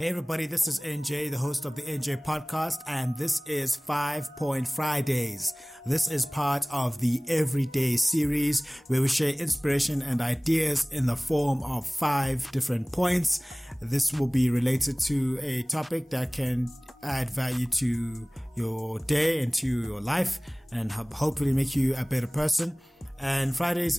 Hey everybody, this is NJ, the host of the NJ podcast, and this is Five Point Fridays. This is part of the Everyday series where we share inspiration and ideas in the form of five different points. This will be related to a topic that can add value to your day and to your life and hopefully make you a better person. And Fridays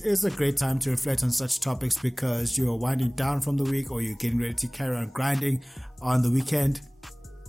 is a great time to reflect on such topics because you're winding down from the week or you're getting ready to carry on grinding on the weekend.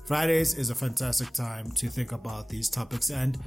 Fridays is a fantastic time to think about these topics. And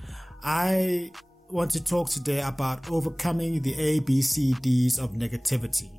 I want to talk today about overcoming the ABCDs of negativity.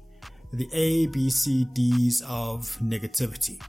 The ABCDs of negativity.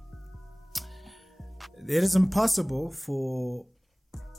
It is impossible for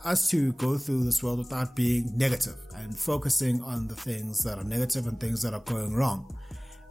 us to go through this world without being negative and focusing on the things that are negative and things that are going wrong.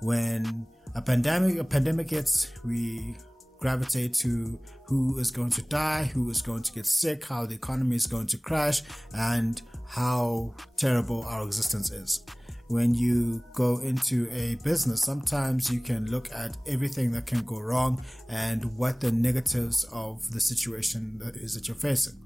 When a pandemic a pandemic hits, we gravitate to who is going to die, who is going to get sick, how the economy is going to crash, and how terrible our existence is. When you go into a business, sometimes you can look at everything that can go wrong and what the negatives of the situation is that you're facing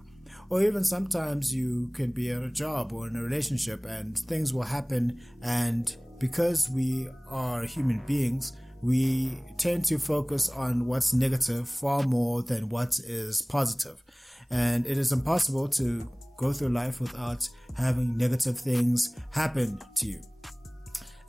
or even sometimes you can be at a job or in a relationship and things will happen and because we are human beings we tend to focus on what's negative far more than what is positive. And it is impossible to go through life without having negative things happen to you.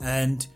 And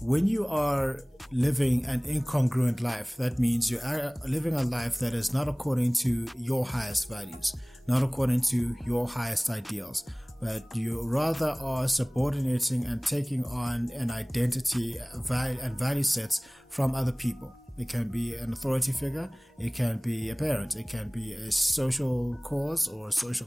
when you are living an incongruent life that means you're living a life that is not according to your highest values not according to your highest ideals, but you rather are subordinating and taking on an identity and value sets from other people. It can be an authority figure, it can be a parent, it can be a social cause or a social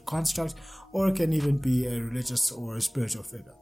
construct, or it can even be a religious or a spiritual figure.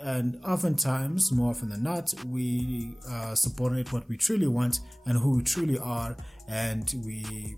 And oftentimes, more often than not, we uh, subordinate what we truly want and who we truly are, and we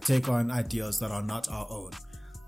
take on ideas that are not our own.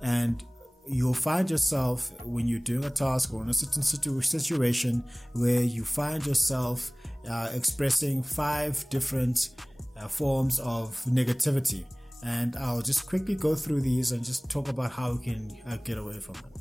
And you'll find yourself when you're doing a task or in a certain situation where you find yourself uh, expressing five different uh, forms of negativity. And I'll just quickly go through these and just talk about how we can uh, get away from them.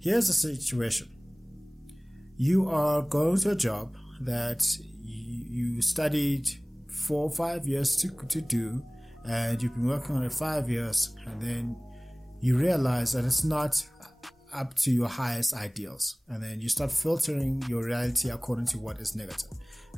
Here's the situation you are going to a job that you studied four or five years to, to do and you've been working on it five years, and then you realize that it's not up to your highest ideals, and then you start filtering your reality according to what is negative.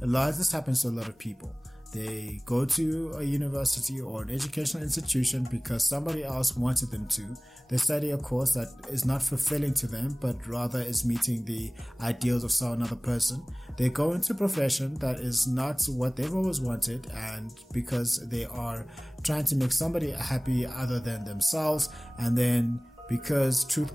A lot of this happens to a lot of people. They go to a university or an educational institution because somebody else wanted them to. They study a course that is not fulfilling to them, but rather is meeting the ideals of some another person. They go into a profession that is not what they've always wanted, and because they are trying to make somebody happy other than themselves, and then because truth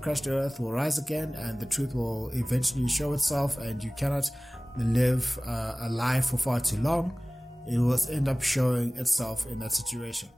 crushed earth will rise again and the truth will eventually show itself and you cannot live uh, a life for far too long it will end up showing itself in that situation.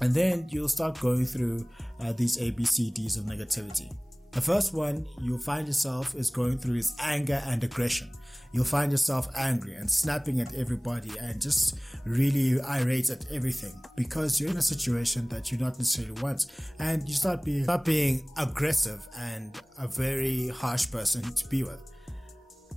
And then you'll start going through uh, these ABCDs of negativity. The first one you'll find yourself is going through is anger and aggression. You'll find yourself angry and snapping at everybody and just really irate at everything because you're in a situation that you don't necessarily want. And you start being, start being aggressive and a very harsh person to be with.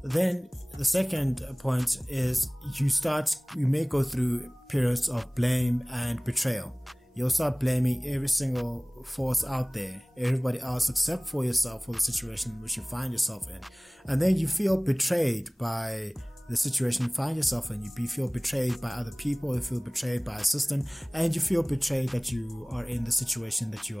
Then the second point is you start, you may go through periods of blame and betrayal. You'll start blaming every single force out there, everybody else except for yourself for the situation which you find yourself in. And then you feel betrayed by the situation you find yourself in. You feel betrayed by other people, you feel betrayed by a system, and you feel betrayed that you are in the situation that you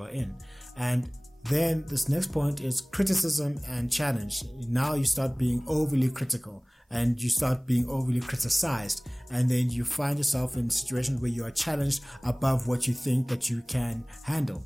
are in. And then this next point is criticism and challenge. Now you start being overly critical and you start being overly criticized and then you find yourself in situations where you are challenged above what you think that you can handle.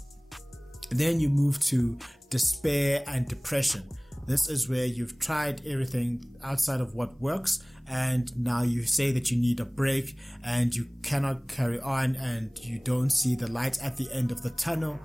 Then you move to despair and depression. This is where you've tried everything outside of what works and now you say that you need a break and you cannot carry on and you don't see the light at the end of the tunnel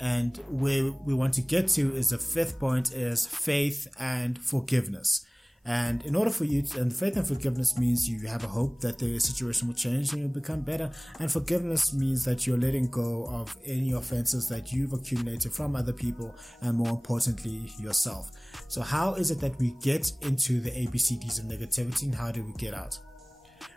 and where we want to get to is the fifth point is faith and forgiveness. And in order for you, to, and faith and forgiveness means you have a hope that the situation will change and you'll become better. And forgiveness means that you're letting go of any offenses that you've accumulated from other people and more importantly, yourself. So, how is it that we get into the ABCDs of negativity and how do we get out?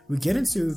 We get into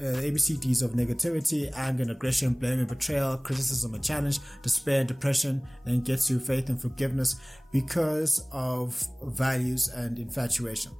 uh, ABCDs of negativity, anger and aggression, blame and betrayal, criticism and challenge, despair and depression, then gets you faith and forgiveness because of values and infatuation.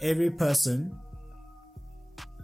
Every person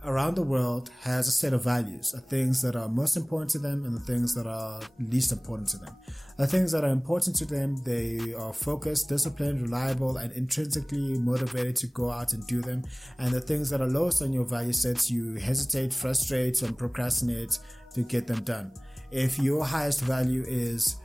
around the world has a set of values, the things that are most important to them and the things that are least important to them. The things that are important to them, they are focused, disciplined, reliable, and intrinsically motivated to go out and do them. And the things that are lowest on your value sets, you hesitate, frustrate, and procrastinate to get them done. If your highest value is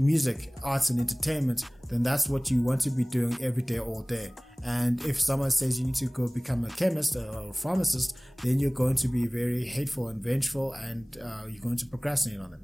music, arts, and entertainment, then that's what you want to be doing every day, all day. And if someone says you need to go become a chemist or a pharmacist, then you're going to be very hateful and vengeful and uh, you're going to procrastinate on them.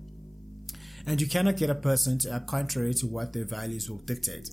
And you cannot get a person to act contrary to what their values will dictate.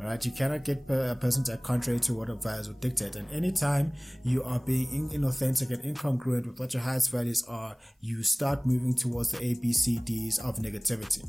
All right, you cannot get a person to act contrary to what their values will dictate. And anytime you are being inauthentic and incongruent with what your highest values are, you start moving towards the ABCDs of negativity.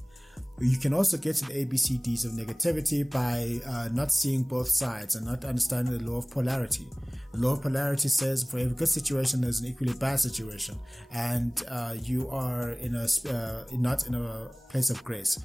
You can also get to the ABCDs of negativity by uh, not seeing both sides and not understanding the law of polarity. The law of polarity says for every good situation, there's an equally bad situation, and uh, you are in a uh, not in a place of grace.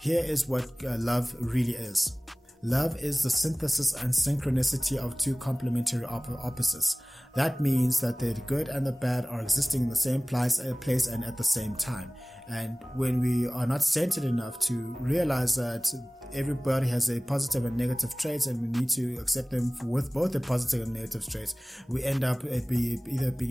Here is what uh, love really is. Love is the synthesis and synchronicity of two complementary op- opposites. That means that the good and the bad are existing in the same place, uh, place and at the same time. And when we are not centered enough to realize that everybody has a positive and negative traits and we need to accept them with both the positive and negative traits, we end up be either being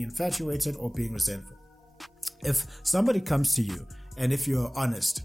infatuated or being resentful. If somebody comes to you and if you're honest,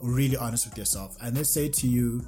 really honest with yourself, and they say to you,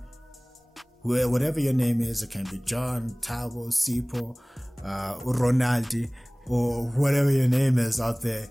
whatever your name is, it can be John, Tabo, Sipo, uh, Ronaldi, or whatever your name is out there,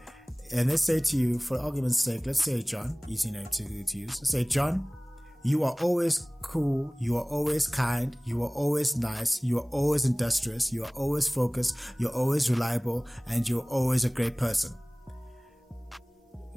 and they say to you, for argument's sake, let's say John, easy name to, to use. Let's say John, you are always cool, you are always kind, you are always nice, you are always industrious, you are always focused, you're always reliable, and you're always a great person.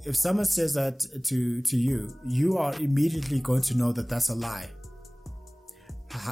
If someone says that to, to you, you are immediately going to know that that's a lie.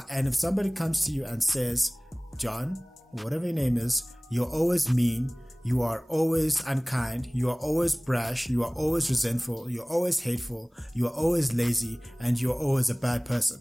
And if somebody comes to you and says, John, whatever your name is, you're always mean, you are always unkind, you are always brash, you are always resentful, you're always hateful, you are always lazy, and you are always a bad person.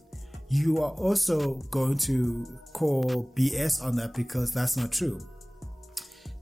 You are also going to call BS on that because that's not true.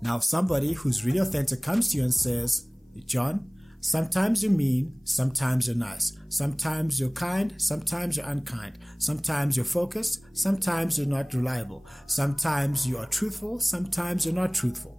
Now, if somebody who's really authentic comes to you and says, John, sometimes you're mean, sometimes you're nice, sometimes you're kind, sometimes you're unkind, sometimes you're focused, sometimes you're not reliable, sometimes you are truthful, sometimes you're not truthful.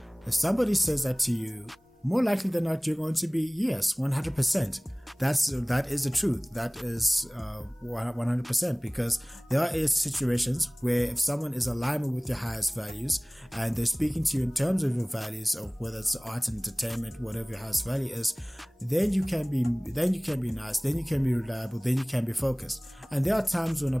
If somebody says that to you, more likely than not, you're going to be yes, 100%. That's that is the truth. That is uh, 100% because there are situations where if someone is alignment with your highest values and they're speaking to you in terms of your values of whether it's art and entertainment, whatever your highest value is, then you can be then you can be nice, then you can be reliable, then you can be focused. And there are times when a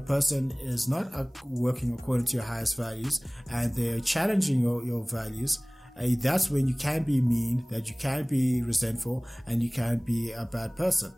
person is not uh, working according to your highest values and they're challenging your, your values Eh, that's when you can be mean, that you can be resentful, and you can be a bad person.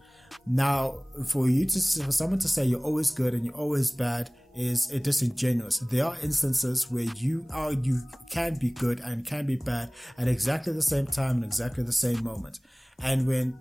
Now, for you to for someone to say you're always good and you're always bad is eh, disingenuous. There are instances where you are you can be good and can be bad at exactly the same time and exactly the same moment. And when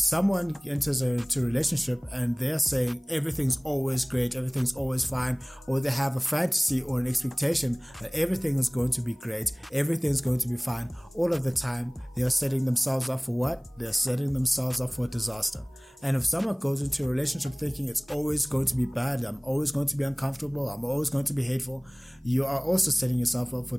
someone enters into a relationship and they're saying everything's always great, everything's always fine, or they have a fantasy or an expectation that everything is going to be great, everything's going to be fine all of the time, they are setting themselves up for what? They're setting themselves up for a disaster. And if someone goes into a relationship thinking it's always going to be bad, I'm always going to be uncomfortable, I'm always going to be hateful, you are also setting yourself up for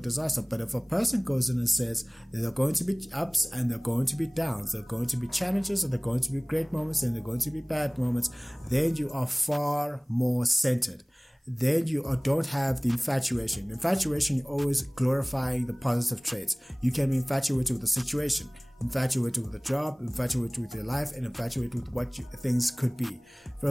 disaster. But if a person goes in and says there are going to be ups and there are going to be downs, there are going to be challenges and there are going to be great moments and there are going to be bad moments, then you are far more centered then you don't have the infatuation. Infatuation, you're always glorifying the positive traits. You can be infatuated with the situation, infatuated with the job, infatuated with your life, and infatuated with what you, things could be. For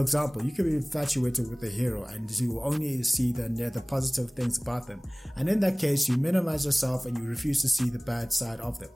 example, you can be infatuated with a hero and you will only see the, the positive things about them. And in that case, you minimize yourself and you refuse to see the bad side of them.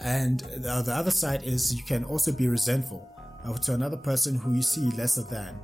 And the, the other side is you can also be resentful uh, to another person who you see lesser than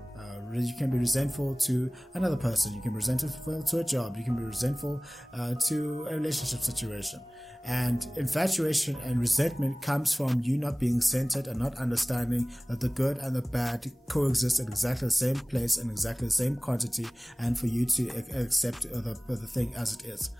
you can be resentful to another person. You can be resentful to a job. You can be resentful uh, to a relationship situation. And infatuation and resentment comes from you not being centered and not understanding that the good and the bad coexist in exactly the same place and exactly the same quantity, and for you to accept the, the thing as it is.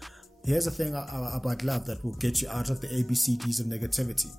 Here's the thing about love that will get you out of the ABCDs of negativity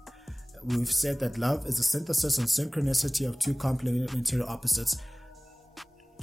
we've said that love is a synthesis and synchronicity of two complementary opposites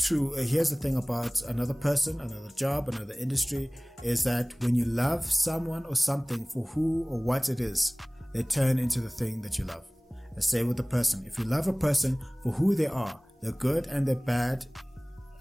true. Uh, here's the thing about another person, another job, another industry is that when you love someone or something for who or what it is, they turn into the thing that you love. Let's say with the person. If you love a person for who they are, their good and their bad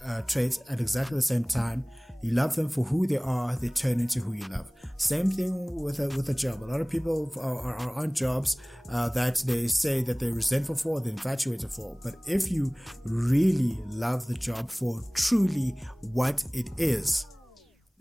uh, traits at exactly the same time, you love them for who they are, they turn into who you love. Same thing with a, with a job. A lot of people are, are, on jobs uh, that they say that they're resentful for, they're infatuated for. But if you really love the job for truly what it is,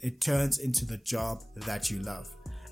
it turns into the job that you love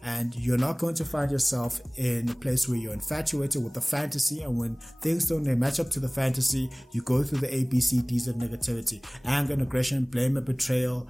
and you're not going to find yourself in a place where you're infatuated with the fantasy and when things don't match up to the fantasy you go through the abcds of negativity anger and aggression blame and betrayal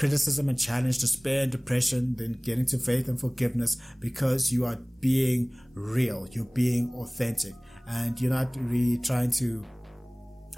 criticism and challenge, despair and depression, then getting to faith and forgiveness because you are being real, you're being authentic, and you're not really trying to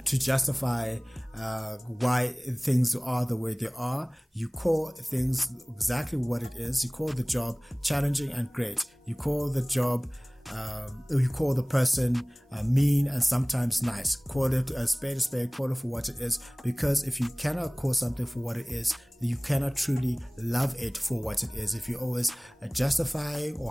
to justify uh, why things are the way they are. You call things exactly what it is. You call the job challenging and great. You call the job um, you call the person uh, mean and sometimes nice. Call it a spade a spade, call it for what it is. Because if you cannot call something for what it is, you cannot truly love it for what it is. If you're always uh, justifying or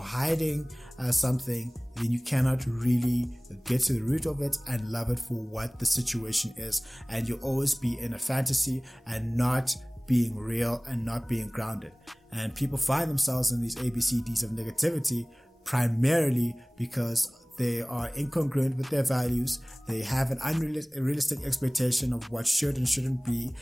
hiding uh, something, then you cannot really get to the root of it and love it for what the situation is. And you'll always be in a fantasy and not being real and not being grounded. And people find themselves in these ABCDs of negativity primarily because they are incongruent with their values. They have an unrealistic expectation of what should and shouldn't be.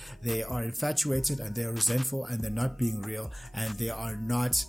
They are infatuated and they are resentful and they're not being real and they are not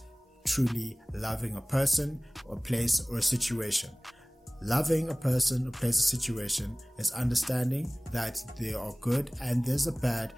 truly loving a person or place or a situation. Loving a person, a place, a situation is understanding that there are good and there's a bad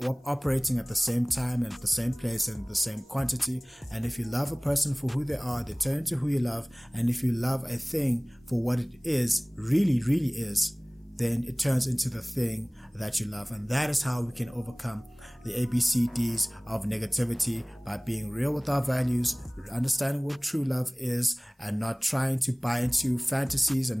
operating at the same time and the same place and the same quantity. And if you love a person for who they are, they turn to who you love. And if you love a thing for what it is, really, really is, then it turns into the thing that you love. And that is how we can overcome the ABCDs of negativity by being real with our values, understanding what true love is, and not trying to buy into fantasies and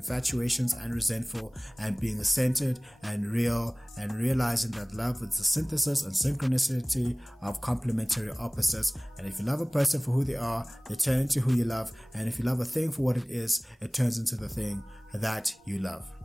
infatuations and resentful, and being centered and real, and realizing that love is the synthesis and synchronicity of complementary opposites. And if you love a person for who they are, they turn into who you love. And if you love a thing for what it is, it turns into the thing that you love.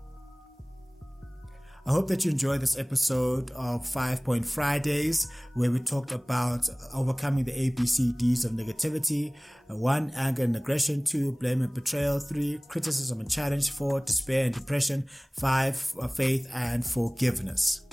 I hope that you enjoyed this episode of Five Point Fridays, where we talked about overcoming the ABCDs of negativity. One, anger and aggression. Two, blame and betrayal. Three, criticism and challenge. Four, despair and depression. Five, uh, faith and forgiveness.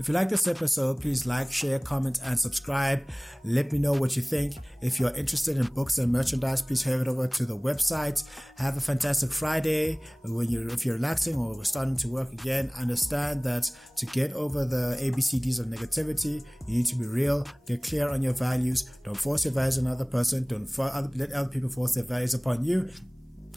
If you like this episode, please like, share, comment, and subscribe. Let me know what you think. If you're interested in books and merchandise, please head over to the website. Have a fantastic Friday. When you're if you're relaxing or starting to work again, understand that to get over the ABCDs of negativity, you need to be real, get clear on your values. Don't force your values on another person. Don't let other people force their values upon you.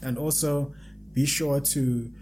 And also be sure to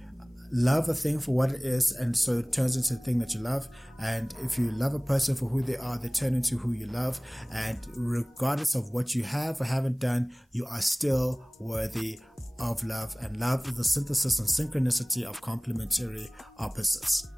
love a thing for what it is and so it turns into the thing that you love. And if you love a person for who they are they turn into who you love. And regardless of what you have or haven't done you are still worthy of love. And love is the synthesis and synchronicity of complementary opposites.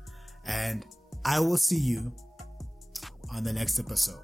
And i will see you on the next episode